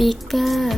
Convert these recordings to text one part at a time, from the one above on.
บิกเกอร์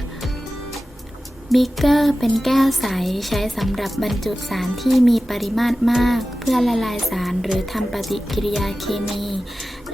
บิกเกอร์เป็นแก้วใสใช้สำหรับบรรจุสารที่มีปริมาตรมาก เพื่อละลายสารหรือทำปฏิกิริยาเคมี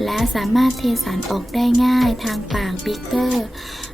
และสามารถเทสารออกได้ง่ายทางปากบิกเกอร์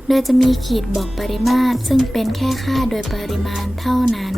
โดยจะมีขีดบอกปริมาตร ซึ่งเป็นแค่ค่าโดยปริมาณเท่านั้น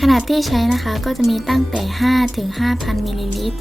ขนาดที่ใช้นะคะก็จะมีตั้งแต่ 5 ถึง 5,000 มิลลิลิตร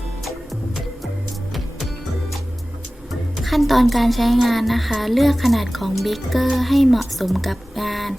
ขั้นตอนการใช้งานนะคะ เลือกขนาดของบิ๊กเกอร์ให้เหมาะสมกับงาน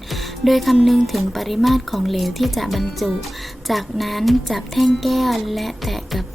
โดยคำนึงถึงปริมาตรของเหลวที่จะบรรจุ จากนั้นจับแท่งแก้วและแตะกับ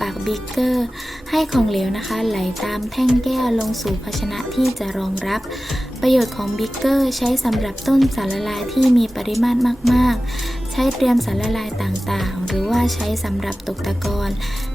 ปากบิ๊กเกอร์ ให้ของเหลวนะคะ ไหลตามแท่งแก้วลงสู่ภาชนะที่จะรองรับ ประโยชน์ของบิ๊กเกอร์ใช้สำหรับต้นสารละลายที่มีปริมาตรมาก ๆ ใช้เตรียมสารละลายต่างๆ หรือว่าใช้สำหรับตกตะกอน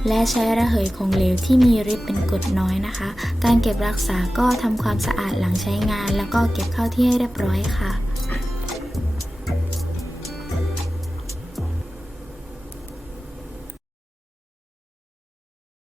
และใช้ระเหยของเหลวที่มีฤทธิ์เป็นกรดน้อยนะคะ การเก็บรักษาก็ทำความสะอาดหลังใช้งาน แล้วก็เก็บเข้าที่ให้เรียบร้อยค่ะ